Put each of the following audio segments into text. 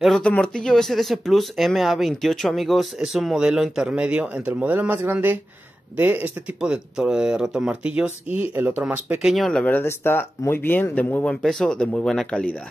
El rotomartillo SDC Plus MA28 amigos es un modelo intermedio entre el modelo más grande de este tipo de rotomartillos y el otro más pequeño. La verdad está muy bien, de muy buen peso, de muy buena calidad.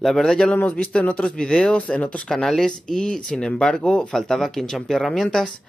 La verdad ya lo hemos visto en otros videos, en otros canales y sin embargo faltaba quien champie herramientas.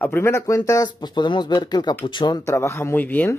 A primera cuentas pues podemos ver que el capuchón trabaja muy bien.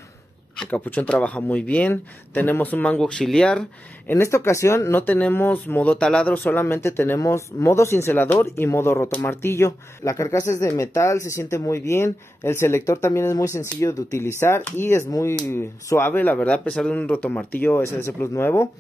El capuchón trabaja muy bien. Tenemos un mango auxiliar. En esta ocasión no tenemos modo taladro, solamente tenemos modo cincelador y modo rotomartillo. La carcasa es de metal, se siente muy bien. El selector también es muy sencillo de utilizar y es muy suave, la verdad, a pesar de un rotomartillo SDC Plus nuevo.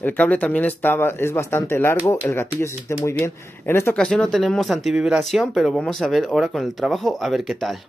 El cable también estaba, es bastante largo, el gatillo se siente muy bien. En esta ocasión no tenemos antivibración, pero vamos a ver ahora con el trabajo, a ver qué tal.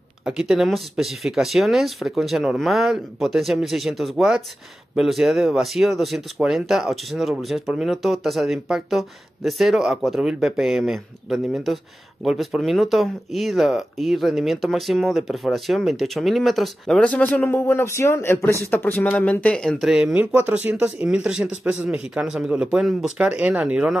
Aquí tenemos especificaciones, frecuencia normal, potencia 1600 watts, velocidad de vacío 240 a 800 revoluciones por minuto, tasa de impacto de 0 a 4000 bpm, rendimientos golpes por minuto y, la, y rendimiento máximo de perforación 28 milímetros. La verdad se me hace una muy buena opción, el precio está aproximadamente entre 1400 y 1300 pesos mexicanos amigos, lo pueden buscar en Anirona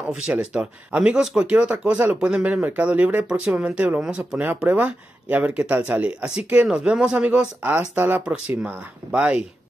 Official Store. Amigos, cualquier otra cosa lo pueden ver en Mercado Libre, próximamente lo vamos a poner a prueba y a ver qué tal sale. Así que nos vemos amigos, hasta la próxima. Bye.